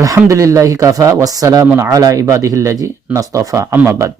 আলহামদুলিল্লাহ কাফা ওয়াসালাম আলা ইবাদিহিল্লাজি নাস্তফা। আম্মাবাদ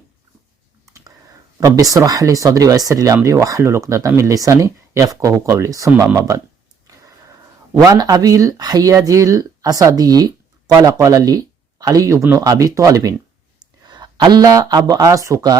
রব্বি সরাহলি সদরি ওয়াসরিল আমরি ওয়াহলুল উকদাতা মিন লিসানি ইয়াফকাহু কওলি সুম্মা আম্মাবাদ ওয়ান আবিল হাইয়াজিল আসাদি ক্বালা ক্বালা লি আলী ইবনু আবি তালিবিন। আল্লাহ আবআ সুকা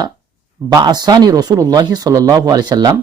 বা আসানি রসুল্লাহ সাল্লাল্লাহু আলাইহি সাল্লাম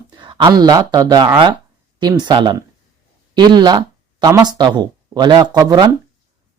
আল্লাহ তাদা তিমসালান ইল্লা তামাস্তাহু ওয়ালা কবরান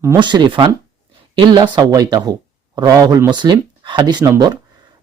মুশরিফান ইল্লা সাওয়াইতাহু, রাহুল মুসলিম, হাদিস নম্বর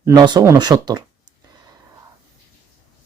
নশো উনসত্তর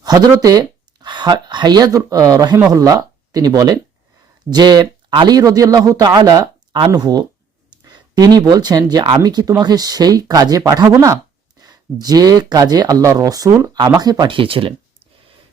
হজরতে হাইয়াদ রহিমহুল্লাহ তিনি বলেন যে, আলী রদিয়াল্লাহ তালা আনহু, তিনি বলছেন যে, আমি কি তোমাকে সেই কাজে পাঠাবো না? যে কাজে আল্লাহ রসুল আমাকে পাঠিয়েছিলেন।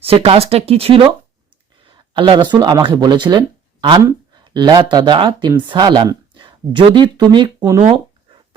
সে কাজটা কি ছিল? আল্লাহ রসুল আমাকে বলেছিলেন, আন লা তাদা তিমসালান যদি তুমি কোনো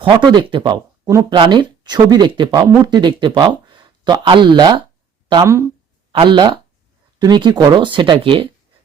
ফটো দেখতে পাও, কোনো প্রাণীর ছবি দেখতে পাও, মূর্তি দেখতে পাও, তো আল্লাহ তাম, আল্লাহ তুমি কি করো? সেটাকে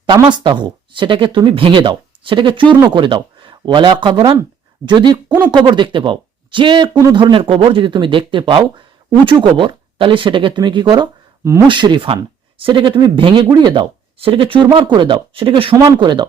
তামাস্তাহ, সেটাকে তুমি ভেঙে দাও, সেটাকে চূর্ণ করে দাও। ওয়ালা কবরান যদি কোনো কবর দেখতে পাও, যে কোনো ধরনের কবর যদি তুমি দেখতে পাও, উঁচু কবর, তাহলে সেটাকে তুমি কি করো? মুশরিফান, সেটাকে তুমি ভেঙে গুড়িয়ে দাও, সেটাকে চুরমার করে দাও, সেটাকে সমান করে দাও।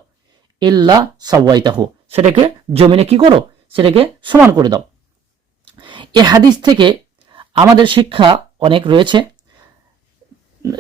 ইল্লা সাওয়াইতাহু সেটাকে জমিনে কি করো? সেটাকে সমান করে দাও। এ হাদিস থেকে আমাদের শিক্ষা অনেক রয়েছে।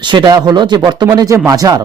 সেটা হলো যে বর্তমানে যে মাজার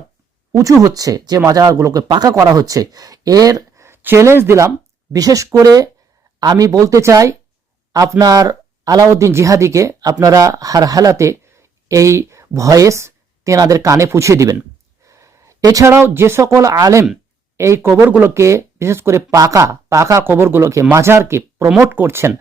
উঁচু হচ্ছে, যে মাজারগুলোকে পাকা করা হচ্ছে, এর চ্যালেঞ্জ দিলাম। বিশেষ করে আমি বলতে চাই, আপনার আলাউদ্দিন জিহাদিকে আপনারা হার হালাতে এই ভয়েস তেনাদের কানে পুছিয়ে দিবেন। এছাড়াও যে সকল আলেম এই কবরগুলোকে, বিশেষ করে পাকা পাকা কবরগুলোকে মাজারকে প্রমোট করছেন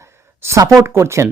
সাপোর্ট করছেন,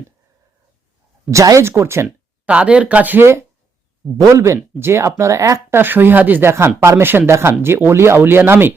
জায়েজ করছেন, তাদের কাছে বলবেন যে আপনারা একটা সহি হাদিস দেখান পারমিশন দেখান যে ওলিয়া আউলিয়া নামে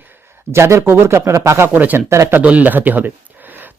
যাদের কবরকে আপনারা পাকা করেছেন, তার একটা দলিল দেখাতে হবে।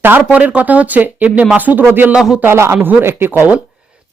তারপরের কথা হচ্ছে, ইবনে মাসুদ রদিয়াল্লাহ তালা আনহুর একটি কবল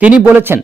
তিনি বলেছেন,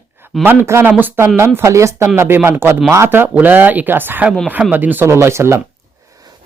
মান কানা মুস্তান্নান ফালিয়াস্তান্না বেমান কদ মাতা উলা ইকা আসহাবু মুহাম্মাদিন সাল্লাল্লাহু সাল্লাম।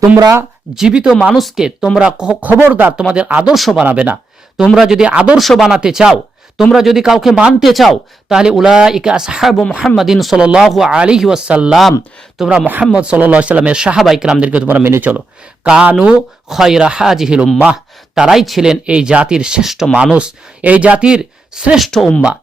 তোমরা জীবিত মানুষকে, তোমরা খবরদার, তোমাদের আদর্শ বানাবে না। তোমরা যদি আদর্শ বানাতে চাও, তোমরা যদি কাউকে মানতে চাও, তাহলে উলাইকা সাহাবু মোহাম্মদিন সাল আলী ওয়াসাল্লাম, তোমরা মোহাম্মদ সাল্লামের সাহাবা ইকরামদেরকে তোমরা মেনে চলো। কানু খয়রা হাজিহিল উম্মাহ, তারাই ছিলেন এই জাতির শ্রেষ্ঠ মানুষ, এই জাতির শ্রেষ্ঠ উম্মা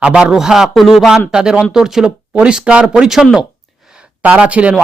আবার রুহা কুলুবান, তাদের অন্তর ছিল পরিষ্কার, পরিচ্ছন্ন। তারা ছিলেন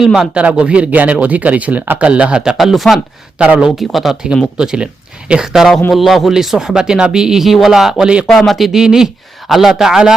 ইলমান তারা গভীর জ্ঞানের অধিকারী ছিলেন। আকাল্লাহ তাকাল্লুফান, তারা লৌকিকতা থেকে মুক্ত ছিলেন। ইখতারাহমুল্লাহুল্লি সোহবাতি নাবি ইহি ওয়ালা, ওয়ালি ইকামাতি দিন ইহ আল্লাহ তালা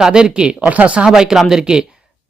তাদেরকে, অর্থাৎ সাহাবাইক রামদেরকে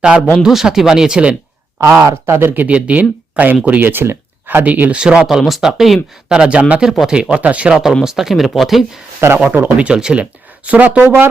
তার বন্ধু সাথী বানিয়েছিলেন আর তাদেরকে দিয়ে দিন কায়েম করিয়েছিলেন। হাদি ইল সিরাত আল মুস্তাকিম, তারা জান্নাতের পথে, অর্থাৎ সিরাত আল মুস্তাকিমের পথে তারা অটল অবিচল ছিলেন। সুরাতোবার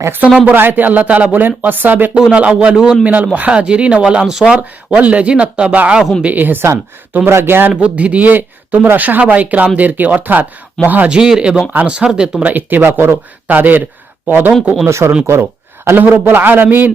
একশো নম্বর আয়তে আল্লাহ তালা বলেন ওয়াসাবেকুন আল আউ্বালুন মিনাল মহাজিরিন ওয়াল আনসার ওয়াল্লাজিন আত্তাবাআহুম বিইহসান। তোমরা জ্ঞান, বুদ্ধি দিয়ে তোমরা সাহাবাই ক্রামদেরকে, অর্থাৎ মহাজির এবং আনসারদের তোমরা ইত্তেবা করো, তাদের পদঙ্ক অনুসরণ করো। আল্লাহ রব্বুল আলামিন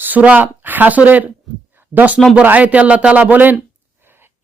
সুরা হাসরের দশ নম্বর আয়তে আল্লাহ তালা বলেন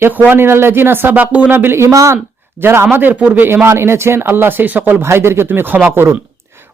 ইখওয়ানিন আল্লাজিনা সাবাকুনা বিল ইমান যারা আমাদের পূর্বে ইমান এনেছেন, আল্লাহ সেই সকল ভাইদেরকে তুমি ক্ষমা করুন।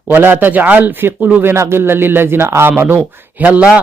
ওয়ালা তাজআল ফি কুলুবিনা গিল্লাল লিল্লাযিনা আমানু। হে আল্লাহ,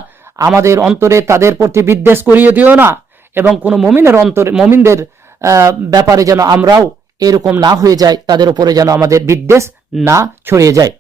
আমাদের অন্তরে তাদের প্রতি বিদ্বেষ করিয়ে দিও না এবং কোনো মমিনের অন্তরে, মমিনদের ব্যাপারে যেন আমরাও এরকম না হয়ে যায় তাদের উপরে যেন আমাদের বিদ্বেষ না ছড়িয়ে যায়।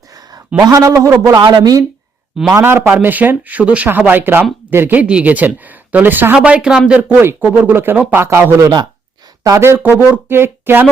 মহান আল্লাহ রব্বুল আলমিন মানার পারমিশন শুধু সাহাবাইকরামদেরকেই দিয়ে গেছেন। তাহলে সাহাবাইকরামদের কই? কবরগুলো কেন পাকা হলো না? তাদের কবরকে কেন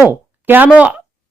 কেন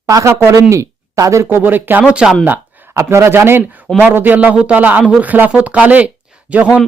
পাকা করেননি? তাদের কবরে কেন চান না? আপনারা জানেন উমর রদি আল্লাহ তালা আনহুর খেলাফত কালে যখন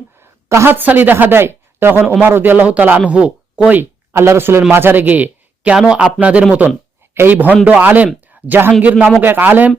কাহাত সালি দেখা দেয়, তখন উমর রদি আল্লাহ তালা আনহু কই, আল্লাহ রসুলের মাজারে গিয়ে, কেন আপনাদের মতন এই ভণ্ড আলেম, জাহাঙ্গীর নামক এক আলেম,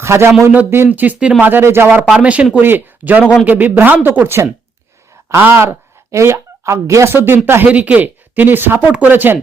খাজা মঈনুদ্দিন চিস্তির মাজারে যাওয়ার পারমিশন করিয়ে জনগণকে বিভ্রান্ত করছেন? আর এই গিয়াসুদ্দিন তাহেরিকে তিনি সাপোর্ট করেছেন।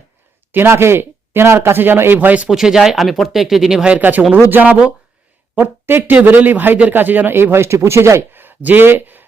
তেনাকে, তেনার কাছে যেন এই ভয়েস পৌঁছে যায়, আমি প্রত্যেকটি দিনী ভাইয়ের কাছে অনুরোধ জানাব। প্রত্যেকটি বেরেলি ভাইদের কাছে যেন এই ভয়েসটি পুছে যায় যে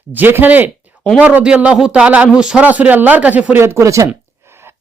যেখানে ওমর রদিয়াল্লাহু তালা আনহু সরাসরি আল্লাহর কাছে ফরিয়াদ করেছেন।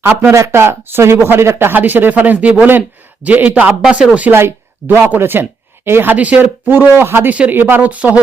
আপনারা একটা সহি বুখারির একটা হাদিসের রেফারেন্স দিয়ে বলেন যে এই তো আব্বাসের ওসিলায় দোয়া করেছেন। এই হাদিসের পুরো হাদিসের ইবারত সহ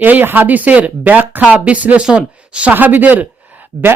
এই হাদিসের ব্যাখ্যা বিশ্লেষণ সাহাবিদের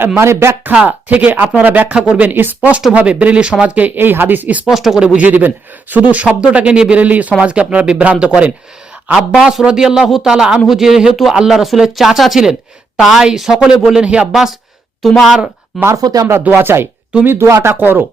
মানে ব্যাখ্যা থেকে আপনারা ব্যাখ্যা করবেন, স্পষ্টভাবে বেরেলি সমাজকে এই হাদিস স্পষ্ট করে বুঝিয়ে দিবেন। শুধু শব্দটাকে নিয়ে বেরেলি সমাজকে আপনারা বিভ্রান্ত করেন। আব্বাস রদিয়াল্লাহু তালা আনহু যেহেতু আল্লাহ রসুলের চাচা ছিলেন, তাই সকলে বললেন, হে আব্বাস, তোমার মারফতে আমরা দোয়া চাই। তুমি দোয়াটা করো।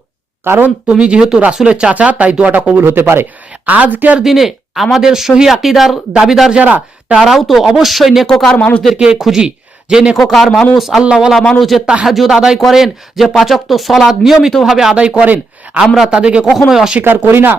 কারণ তুমি যেহেতু রাসুলের চাচা, তাই দোয়াটা কবুল হতে পারে। আজকের দিনে আমাদের সহি আকিদার দাবিদার যারা, তারাও তো অবশ্যই নেককার মানুষদেরকে খুঁজি। যে নেককার মানুষ, আল্লাহওয়ালা মানুষ যে তাহাজুদ আদায় করেন, যে পাচক্ত সলাদ নিয়মিতভাবে আদায় করেন, আমরা তাদেরকে কখনোই অস্বীকার করি না।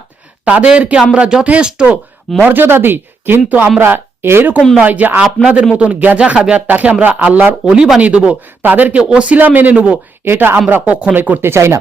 তাদেরকে আমরা যথেষ্ট মর্যাদা দিই, কিন্তু আমরা এরকম নয় যে আপনাদের মতন গেঁজা খাবে আর তাকে আমরা আল্লাহর অলি বানিয়ে দেবো, তাদেরকে ওসিলা মেনে নেব, এটা আমরা কখনোই করতে চাই না।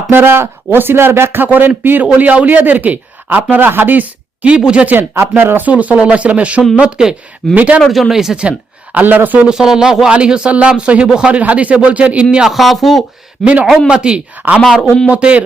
আপনারা ওসিলার ব্যাখ্যা করেন পীর অলি আউলিয়াদেরকে, আপনারা হাদিস কি বুঝেছেন? আপনারা রসুল সাল্লাহ সাল্লামের সুন্নতকে মেটানোর জন্য এসেছেন। আল্লাহ রসুল সাল আলী সাল্লাম সহি বুখারির হাদিসে বলছেন, ইন্নি আখাফু মিন উম্মতি। আমার উম্মতের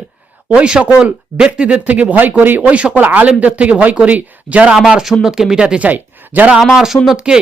ওই সকল ব্যক্তিদের থেকে ভয় করি, ওই সকল আলেমদের থেকে ভয় করি যারা আমার সুন্নতকে মিটাতে চায়, যারা আমার সুন্নতকে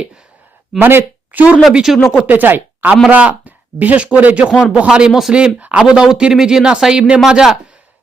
মানে চূর্ণ বিচূর্ণ করতে চায়। আমরা বিশেষ করে যখন বোহারি মুসলিম আবুদাউ তিরমিজি, নাসাই, ইবনে মাজা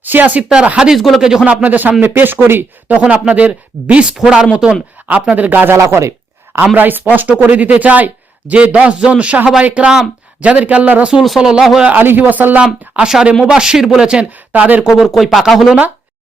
সিয়াসিত্তার হাদিসগুলোকে যখন আপনাদের সামনে পেশ করি, তখন আপনাদের বিষ ফোড়ার মতন আপনাদের গাজালা করে। আমরা স্পষ্ট করে দিতে চাই যে জন সাহাবা একরাম যাদেরকে আল্লাহ রসুল সাল আলিহি ওয়াসাল্লাম আশারে মুবাশির বলেছেন, তাদের কবর কই পাকা হলো না?